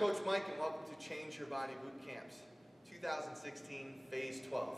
Coach Mike and welcome to Change Your Body Boot Camps 2016 Phase 12.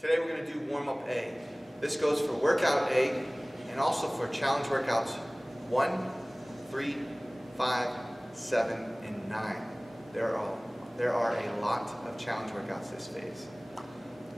Today we're going to do warm-up A. This goes for workout A and also for challenge workouts 1, 3, 5, 7, and 9. There are, there are a lot of challenge workouts this phase.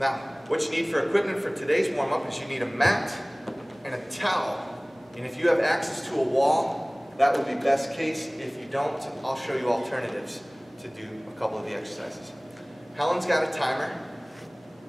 Now, what you need for equipment for today's warm-up is you need a mat and a towel. And if you have access to a wall, that would be best case. If you don't, I'll show you alternatives to do a couple of the exercises. Helen's got a timer.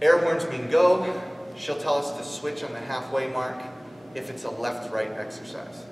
Air horns mean go. She'll tell us to switch on the halfway mark if it's a left-right exercise.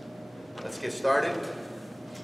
Let's get started.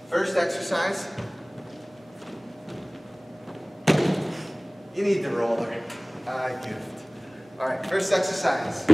First exercise. You need the roller. Ah, gift. All right, first exercise.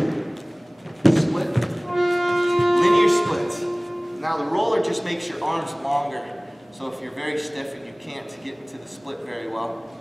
Now the roller just makes your arms longer. So if you're very stiff and you can't get into the split very well,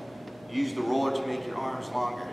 use the roller to make your arms longer.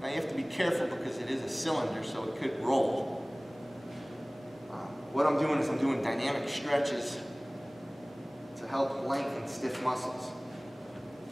Now you have to be careful because it is a cylinder, so it could roll. Uh, what I'm doing is I'm doing dynamic stretches to help lengthen stiff muscles.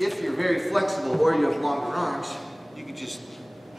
If you're very flexible or you have longer arms, you could just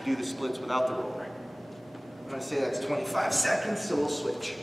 do the splits without the roller. I'm to say that's 25 seconds, so we'll switch.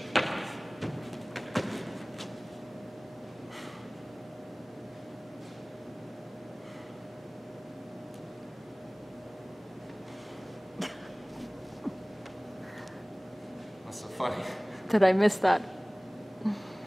Did I miss that?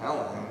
Helen.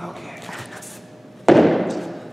Okay.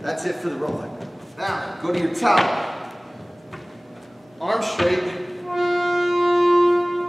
That's it for the roller. Now, go to your towel. Arms straight.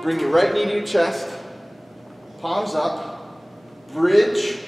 Bring your right knee to your chest. Palms up. Bridge.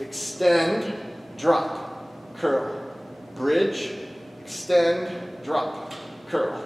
Extend. Drop. Curl. Bridge. Extend. Drop. Curl.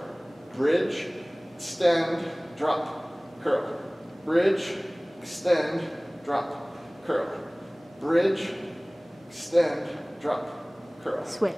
Bridge. Extend. Drop. Curl. Bridge. Extend. Drop. Curl. Bridge. Extend. Drop. Curl. Switch.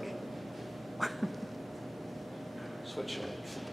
Switch legs.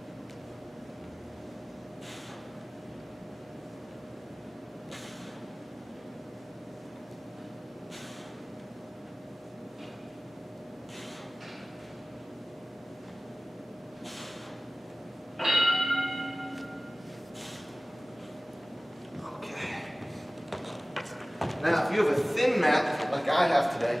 Now, if you have a thin mat, like I have today,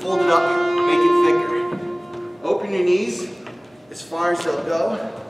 fold it up, make it thicker. Open your knees as far as they'll go.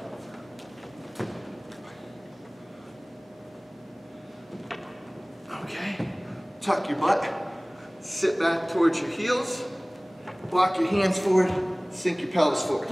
Okay. Tuck your butt. Sit back towards your heels. Walk your hands forward. Sink your pelvis forward.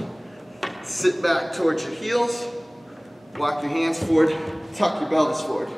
Sit back towards your heels. Walk your hands forward. Tuck your pelvis forward.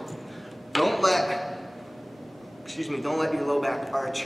Don't let excuse me, don't let your low back arch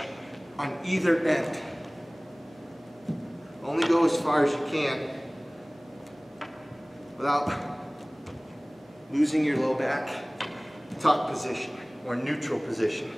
on either end. Only go as far as you can without losing your low back tuck position or neutral position.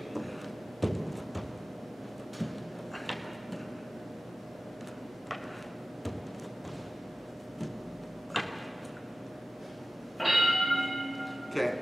Okay,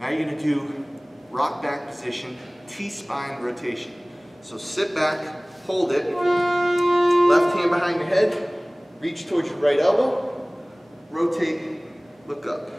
now you're gonna do rock back position, T-spine rotation. So sit back, hold it, left hand behind your head, reach towards your right elbow, rotate, look up.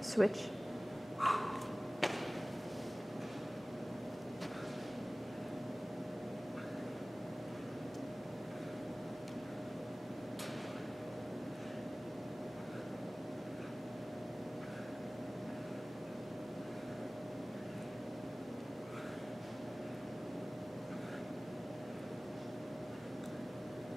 Switch.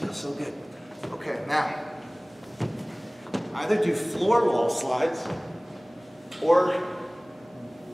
Those feel so good. Okay, now, either do floor wall slides or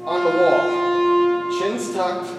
on the wall. Chin's tucked,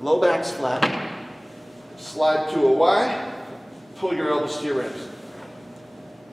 low back's flat. Slide to a Y, pull your elbows to your ribs.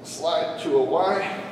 Slide to a Y,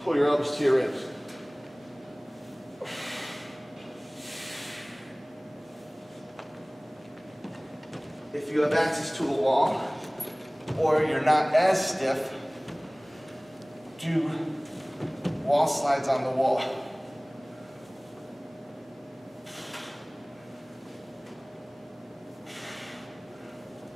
pull your elbows to your ribs. If you have access to a wall, or you're not as stiff, do wall slides on the wall.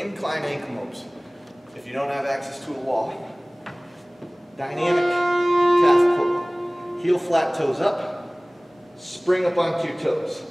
Incline ankle mobes. If you don't have access to a wall, dynamic calf pull. Heel flat toes up, spring up onto your toes.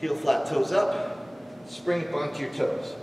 Heel flat toes up, spring up onto your toes.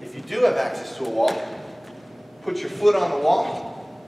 If you do have access to a wall, put your foot on the wall,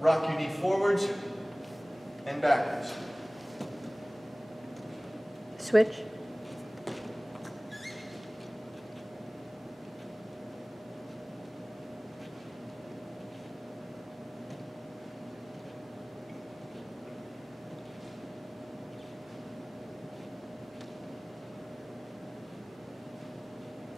rock your knee forwards and backwards. Switch.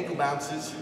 Ankle bounces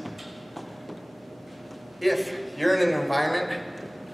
if you're in an environment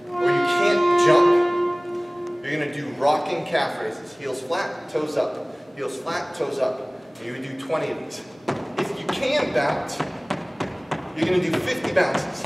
where you can't jump, you're gonna do rocking calf raises. Heels flat, toes up. Heels flat, toes up. And you would do 20 of these. If you can bounce, you're gonna do 50 bounces.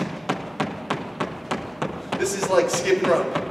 This is like skipping rope.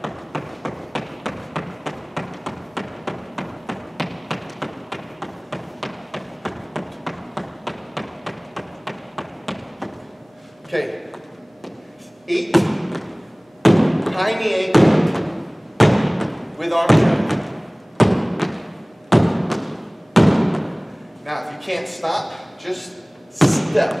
Now, if you can't stop, just step.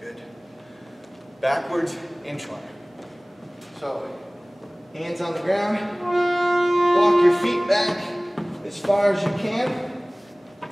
Good. Backwards inchworm. So, hands on the ground, walk your feet back as far as you can,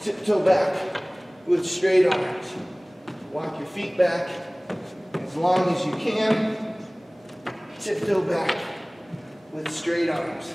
tiptoe back with straight arms. Walk your feet back as long as you can, tiptoe back with straight arms.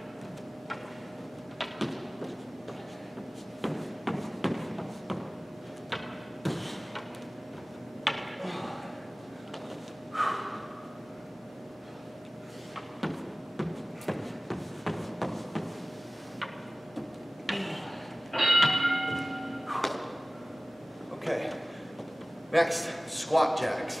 Next, squat jacks.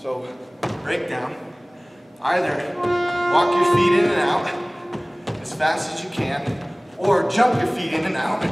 So breakdown. Either walk your feet in and out as fast as you can, or jump your feet in and out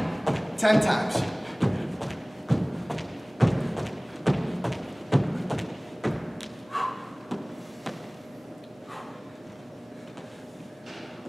10 times.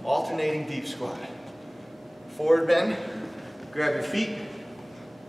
Alternating deep squat. Forward bend, grab your feet,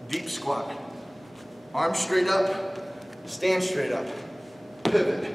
deep squat. Arms straight up, stand straight up, pivot,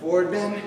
forward bend,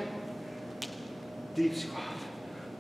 deep squat.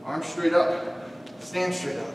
Arms straight up, stand straight up,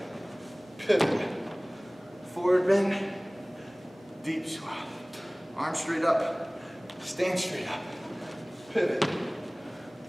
pivot, forward bend, deep squat. Arms straight up, stand straight up, pivot,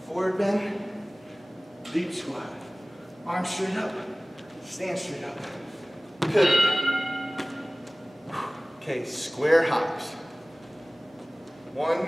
forward bend, deep squat. Arms straight up, stand straight up, pivot. Okay, square hops. One,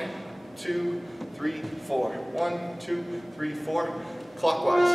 two, three, four. One, two, three, four. Clockwise.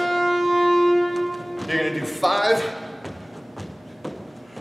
You're gonna do five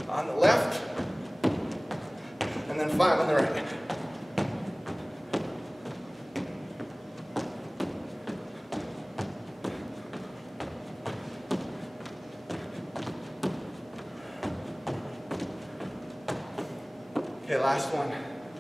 on the left, and then five on the right. Last one.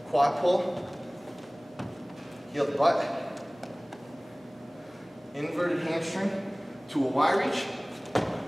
Quad pull. Heel the butt. Inverted hamstring to a Y reach.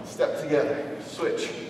Step together. Switch.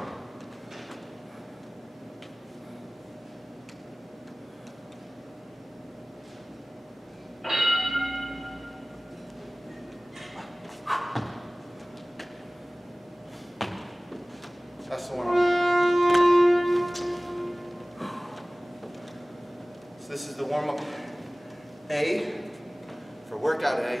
For workout A.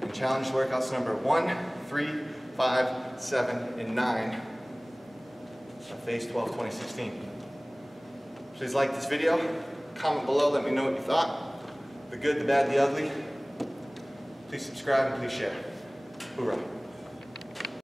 And challenge workouts number one, three, five, seven, and nine of Phase 12 2016. Please like this video, comment below, let me know what you thought. The good, the bad, the ugly. Please subscribe and please share. Hoorah.